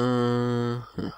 Äh, hm.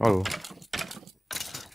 Hallo.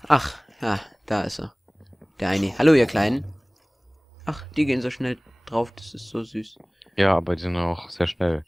ach, ja, da ist er. Der eine. Hallo, ihr Kleinen. Ach, die gehen so schnell drauf, das ist so süß. Ja, aber die sind auch sehr schnell.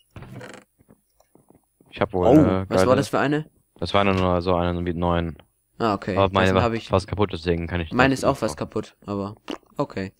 Ich habe wohl. Oh, äh, was war das für eine? Das war nur so eine mit neun. Ah, okay. aber meine war habe ich. fast kaputt, deswegen kann ich. Meine ist auch kaufen. kaputt, aber okay.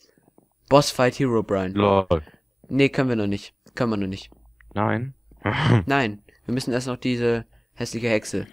Boss Fight Hero Brian. Lol. Nee, können wir noch nicht. Können wir noch nicht. Nein. Nein, wir müssen erst noch diese hässliche Hexe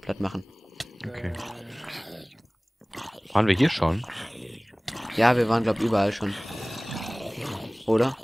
platt machen. okay. Waren wir hier schon? Ja, wir waren glaub überall schon. Oder?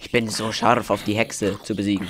Ich bin so scharf auf die Hexe zu besiegen.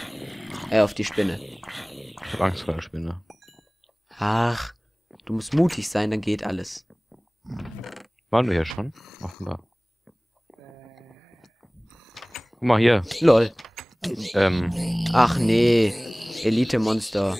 Äh, auf die Spinne. Ich hab Angst vor der Spinne. Ach, du musst mutig sein, dann geht alles. Waren wir hier schon? Offenbar. Guck mal hier. Lol. Ähm, Ach nee. Elite-Monster.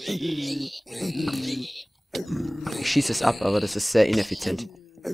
Ich schieße es ab, aber das ist sehr ineffizient. da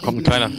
kommt ein kleiner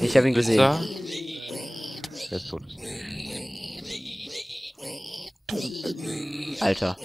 Ich habe ihn gesehen. Der ist tot. Alter.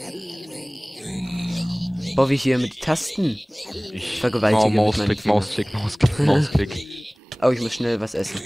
Boah, wie hier mit Tasten. Ich vergewaltige Mausklick. Mausklick, Mausklick, Mausklick. Oh, ich muss schnell was essen.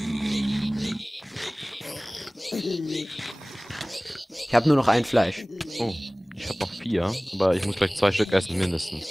Ich habe nur noch ein Fleisch. Oh, ich habe noch vier, aber ich muss gleich zwei Stück essen, mindestens.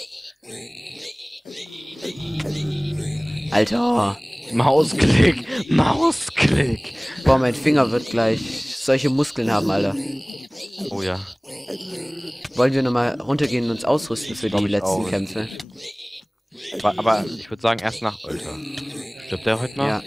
Alter. Mausklick, Mausklick. Boah, mein Finger wird gleich solche Muskeln haben, Alter. Oh ja. Wollen wir nochmal runtergehen und uns ausrüsten für die letzten auch. Kämpfe? Aber, ich würde sagen, erst nach Alter. Stirbt der heute noch? Ja.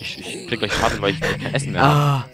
Ich, ich krieg gleich Schaden, weil ich kein Essen mehr habe. Ah.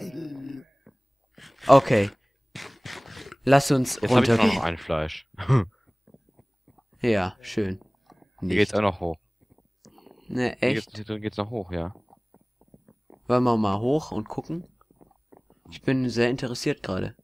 Okay. Lass uns Jetzt habe ich nur noch ein Fleisch. Ja, schön. Hier geht's auch noch hoch. Ne, Hier echt? geht's, hier drin geht's noch hoch, ja. Wollen wir mal hoch und gucken? Ich bin sehr interessiert gerade.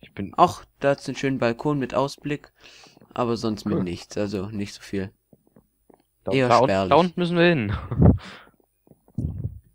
Ich bin. Auch da ist ein schönen Balkon mit Ausblick, aber sonst mit Cool. nichts, also nicht so viel. Da, eher da, da unten müssen wir hin.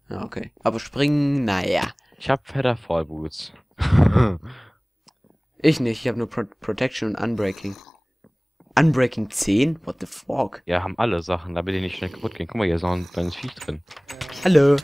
Ja, okay. Aber springen, naja. Ich hab Feather Fall Boots. Ich nicht, ich habe nur Pro Protection und Unbreaking. Unbreaking 10? What the fuck? ja, haben alle Sachen, damit die nicht schnell kaputt gehen. Guck mal, hier ist noch ein kleines Viech drin. Hallo.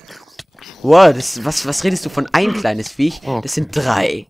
Wow, das, was, was redest du von ein kleines Viech? Oh. Das sind drei.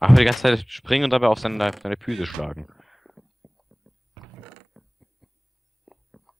Ach, die ganze Zeit springen und dabei auf seine, auf seine Füße schlagen.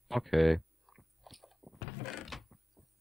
Okay.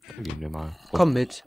Dann Gehen wir mal. Komm mit.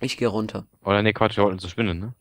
Ich gehe runter. Oder nee, Quatsch, wir wollten zur Spinne, ne?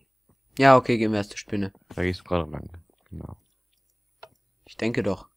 Ja, okay, gehen wir erst zur Spinne. Da gehst du gerade lang. Genau. Ich denke doch.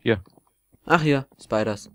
Hier. Ach hier, Spiders.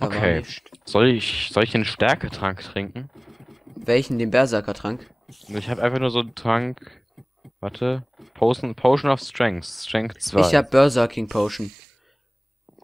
Da Okay. Soll ich, soll ich einen Stärketrank trinken? Welchen? Den Berserker-Trank? Ich habe einfach nur so einen Trank. Warte. Potion, Potion of Strength. Strength 2. Ich hab Berserking Potion.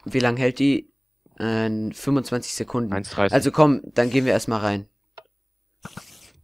Wie lang hält die? Äh, 25 Sekunden. 1,30. Also komm, dann gehen wir erstmal rein.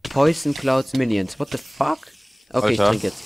Poison Clouds Minions. What the fuck? Okay, ich Alter. trinke jetzt.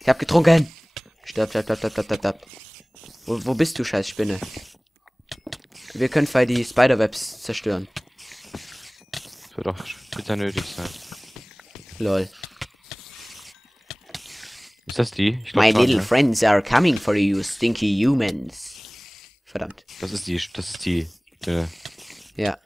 Ich hab getrunken. Stirb, stirb, stirb, stirb, stirb, stirb. Wo, wo bist du, scheiß Spinne? Wir können vielleicht die Spiderwebs zerstören. Das wird doch bitter nötig sein. Lol. Ist das die? Ich glaub My little ne? friends are coming for you, stinky humans. Verdammt. Das ist die, das ist die. Äh, Ja.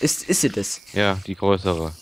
Ist, ist sie das? ja, die größere.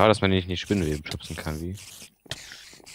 Schade, dass man nicht in die Spinnweben schubsen kann, wie?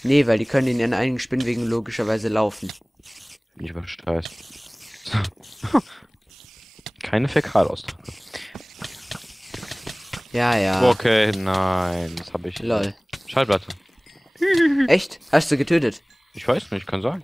Nee, weil die können in ihren eigenen Spinnwegen logischerweise laufen. Ich aber scheiße. Keine Fäkalausdrücke. Ja, ja. Okay, nein, das habe ich. Lol. Schallplatte. Echt? Hast du getötet? Ich weiß nicht, kann sagen.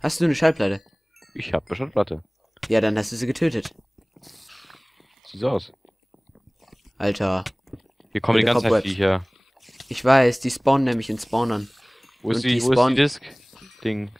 Hast du eine Schallplatte? Ich habe eine Schallplatte. Ja, dann hast du sie getötet. Sieht so aus. Alter. Hier kommen die ganze Zeit. Viecher. Ich weiß, die spawnen nämlich in Spawnern. Wo ist Und die, die wo die Disk? Ding.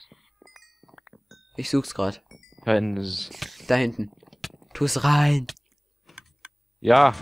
Ich such's grad. Da hinten ist es. Da hinten. Tu's rein. Ja,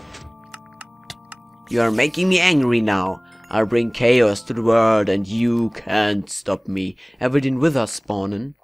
You are making me angry now. I'll bring chaos to the world and you can't stop me. Er will den Wither spawnen.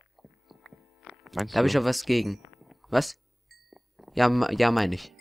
meinst Da habe ich auch was gegen. Was? Ja, ja, meine ich.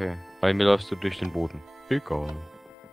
Okay. Bei mir läufst du durch den Boden. Egal.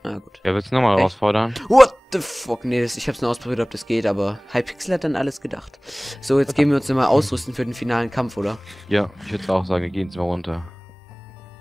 Na gut. Ja, willst du nochmal herausfordern? What the fuck? Nee, das, ich hab's nur ausprobiert, ob das geht, aber Hypixel hat dann alles gedacht. So, jetzt gehen wir uns nochmal ausrüsten für den finalen Kampf, oder? Ja, ich würde auch sagen, wir gehen jetzt mal runter.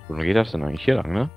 Wo geht das denn eigentlich? Hier lang, ne?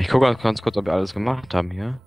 Ich gucke ganz- kurz, ob wir alles gemacht haben hier.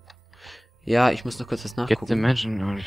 Ja, ich muss noch kurz was Get the nachgucken. Mansion.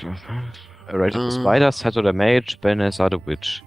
Rated Ähm. the Spider, Set the Mage, Benes the Witch.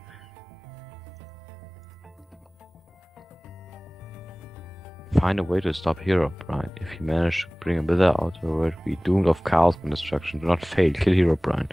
Find a way to stop Hero Brian. If you manage to bring a wither out, you will be doomed of chaos and destruction. Do not fail. Kill Hero Brian.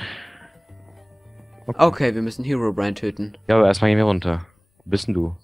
Okay, wir müssen Hero Brian töten. Ja, aber erstmal gehen wir runter. Wo bist denn du?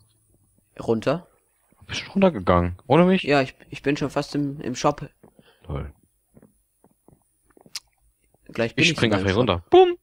Runter? Bist du runtergegangen? Ohne mich? Ja, ich, ich bin schon fast im, im Shop. Toll. Gleich bin Ich ich spring einfach hier runter. Bumm!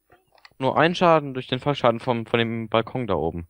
Nur ein Schaden durch den Fallschaden vom, von dem Balkon da oben.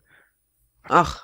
Ach,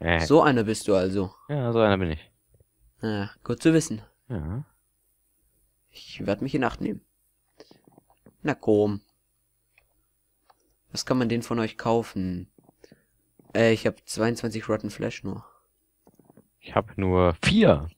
Äh. so einer bist du also. Ja, so einer bin ich. Ja, gut zu wissen. Ja. Ich werde mich in Acht nehmen. Na komm. Was kann man denn von euch kaufen? Äh, ich habe 22 Rotten Flash nur. Ich habe nur vier.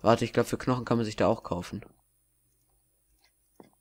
Warte, ich glaube, für Knochen kann man sich da auch kaufen.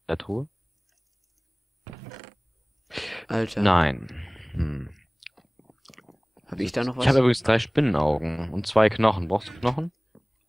Der Truhe? Alter, Nein. Hm. Habe ich da noch was? Ich habe übrigens drei Spinnenaugen und zwei Knochen. Brauchst du Knochen?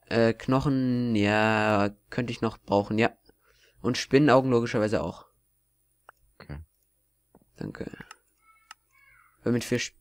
äh, Knochen, ja, könnte ich noch brauchen, ja. Und Spinnenaugen logischerweise auch. Okay. Danke. Weil mit vier, Sp-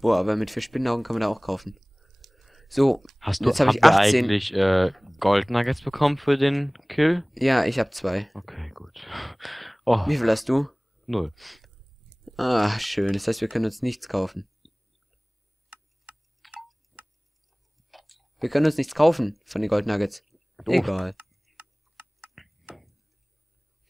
boah, aber mit vier Spinnenaugen kann man da auch kaufen. So, Hast du Jetzt hab habt ich ihr 18. eigentlich äh, Gold Nuggets bekommen für den Kill? ja, ich habe zwei. Okay, gut. Oh, Wie viel hast du? null. Ah, schön. Das heißt, wir können uns nichts kaufen. Wir können uns nichts kaufen von den Gold Nuggets. Doof. Egal.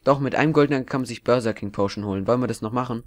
Doch, mit einem Gold Nugget kann man sich Berserking Potion holen. Wollen wir das noch machen?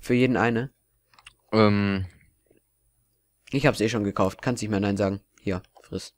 Für jeden eine? Ähm, Ich hab's eh schon gekauft. Kannst nicht mehr Nein sagen. Hier, friss.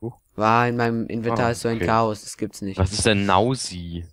Huh. War in meinem Inventar Ah, ist so ein okay. Chaos. Das gibt's nicht. was ist denn Nausi?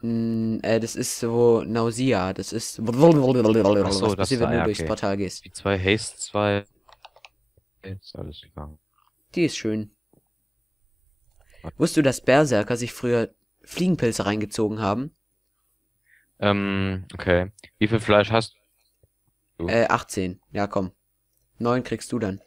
Mm, äh, das ist so Nausea. Das ist. was das passiert, wenn da, du ja, durchs okay. Portal gehst. Die zwei Haste, zwei. Ist alles gegangen. Die ist schön. Wusstest du, dass Berserker sich früher Fliegenpilze reingezogen haben? Ähm, okay. Wie viel Fleisch hast du? Äh, 18. Ja, komm. 9 kriegst du dann.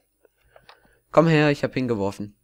Komm her, ich hab hingeworfen.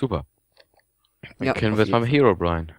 Super. Dann ja, können wir jetzt mal mit Hero Brian.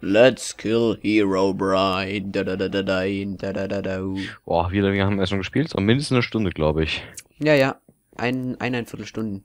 Let's kill Hero Brian. Da, da, da, da, da, da, da, da. Boah, wie lange haben wir schon gespielt? So mindestens eine Stunde, glaube ich. Ja, ja. Ein, eineinviertel Stunden.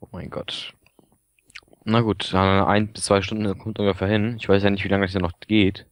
Oh mein Gott. Na gut, ein bis zwei Stunden kommt ungefähr hin. Ich weiß ja nicht, wie lange es ja noch geht.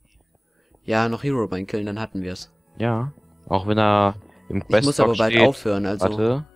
Ja, noch Hero Brian killen, dann hatten wir es. Ja. Auch wenn er im Quest. Ich muss aber bald aufhören, also. Warte.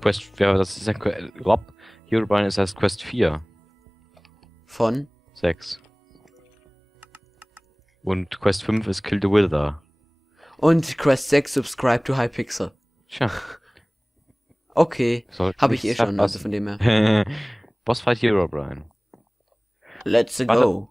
Quest, ja, das ist ja Rob. Hero Brian ist erst Quest 4. Von. 6. Und Quest 5 ist Kill the Wither. Und Quest 6 subscribe to Hypixel. Tja, Okay. sollte Hab ich eh schon, also von dem her. Bossfight Hero Brian. Let's go.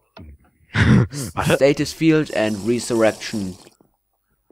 Status Field and Resurrection.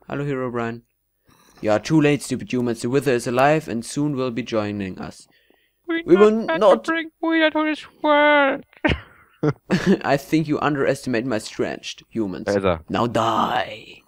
Hallo Hero Brian. Yeah, too late, stupid humans. The Wither is alive and soon will be joining us. We will not- bring Wither to this world. I think you underestimate my strength, humans. Da ist er. Now die.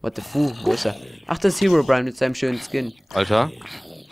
What the fu? Wo ist er? Ach, das ist Hero Brian mit seinem schönen Skin. Alter,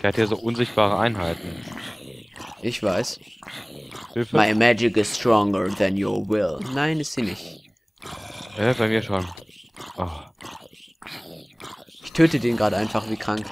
der hat hier so unsichtbare Einheiten. Ich weiß. Hilfe. My magic is stronger than your will. Nein, ist sie nicht. Ja, bei mir schon. Oh. Ich töte den gerade einfach wie krank.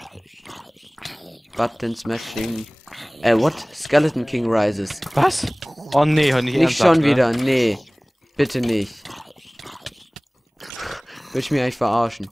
Button smashing. Äh, what? Skeleton King rises. Was? Oh nee, hör nicht Nicht ernsthaft, schon ne? wieder, nee. Bitte nicht. Will ich mir eigentlich verarschen?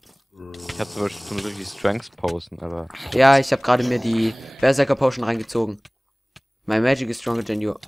Ich hab zum Beispiel so eine richtig Strengths posten, aber. Ja, ich habe gerade mir die Berserker Potion reingezogen. My magic is stronger than your.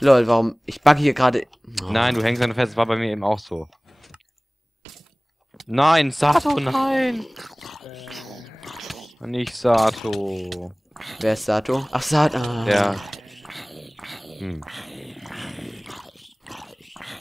Lol, warum? Ich bugge hier gerade. Oh. Nein, du hängst an fest, das war bei mir eben auch so. Nein, Sato, nein! Nicht Sato. Wer ist Sato? Ach, Sato. Der. Hm.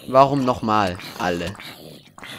Warum nochmal alle?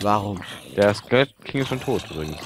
Warum? Der Skelett King ist schon tot übrigens.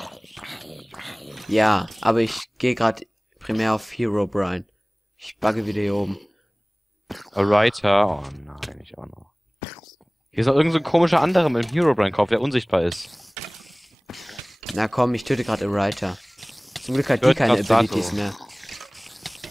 Ja, aber ich gehe gerade primär auf Hero Brian. Ich bugge wieder hier oben. A Writer. Oh nein, ich auch noch. Hier ist noch irgend so ein komischer anderer mit dem Hero Brian Kauf, der unsichtbar ist. Na komm, ich töte gerade Writer. Zum Glück hat die keine grad Sato. Abilities mehr.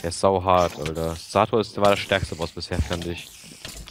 Der ist sau hart, Alter. Sato ist, war der stärkste Boss bisher, fand ich.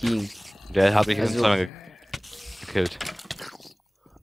Ging. Der mich jetzt Also- zweimal ge gekillt.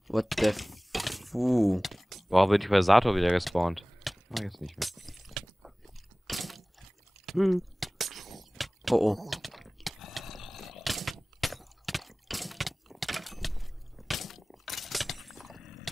What the fu? Warum bin ich bei Sato wieder gespawnt? Ah, jetzt nicht mehr. Oh oh.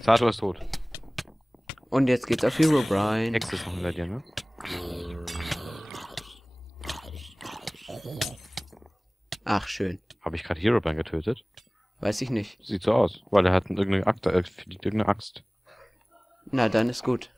Sato ist tot. Und jetzt geht's auf Hero Brian. Hex ist noch hinter dir, ne? Ach, schön. Habe ich gerade Herobrine getötet? Weiß ich nicht. Sieht so aus, weil er hat irgendeine Axt, äh, irgendeine Axt. Na, dann ist gut.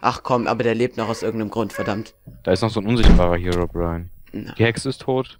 Ach komm, aber der lebt noch aus irgendeinem Grund, verdammt. Da ist noch so ein unsichtbarer Herobrine. Na. Die Hexe ist tot.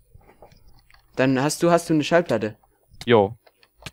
Dann hast du, hast du eine Schallplatte. Jo.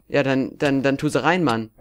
Ja, dann, dann, dann tu sie rein, Mann.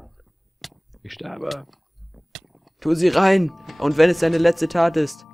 Ich sterbe. Tu sie rein. Und wenn es deine letzte Tat ist.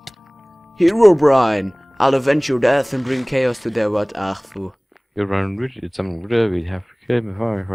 Hero Brian. I'll avenge your death and bring chaos to their world. Ach, fu. Herobrine rich, it's something we have killed before.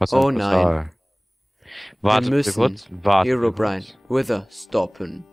Was Oh nein. war? Warte bitte müssen kurz. Warte. Hero Brian. Wither stoppen.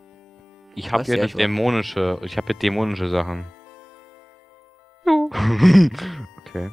Ich habe hier ja, nicht dämonische. Ich habe hier dämonische Sachen. okay.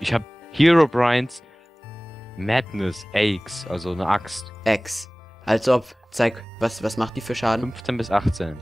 Ich habe Hero Brian's Madness Axe, also eine Axt. X. Als ob. Zeig, was, was macht die für Schaden? 15 bis 18.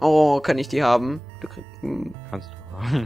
Oh, kann ich die haben? Du krieg, hm. Kannst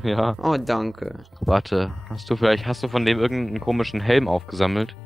du. ja. Oh, danke. Warte, hast du vielleicht, hast du von dem irgendeinen komischen Helm aufgesammelt?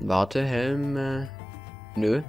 Warte, Helm. Äh, nö.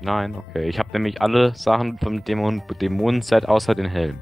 Nein, okay. Ich habe nämlich alle Sachen vom Dämon Dämonenset außer den Helm.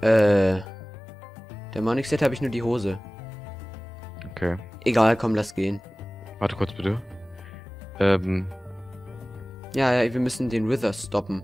Äh. Demonic Set habe ich nur die Hose. Okay. Egal, komm, lass gehen. Warte kurz bitte. Ähm, Ja, ja, wir müssen den Wither stoppen.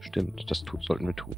stimmt, das tut, sollten wir tun.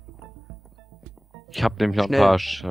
Ich habe nämlich noch Schnell. ein paar Sch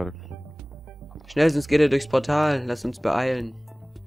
Schnell, sonst geht er durchs Portal. Lass uns beeilen.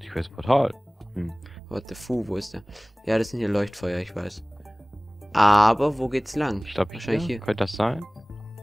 Ich weiß Portal. What the fu, wo ist der? Ja, das sind hier Leuchtfeuer, ich weiß. Aber wo geht's lang? Ich glaube, Wahrscheinlich hier. hier. Könnte das sein?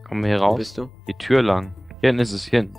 Kommen wir hier Wo raus? bist du? Die Tür lang. Hier ist es hin.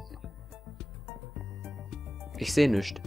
Ich sehe nichts.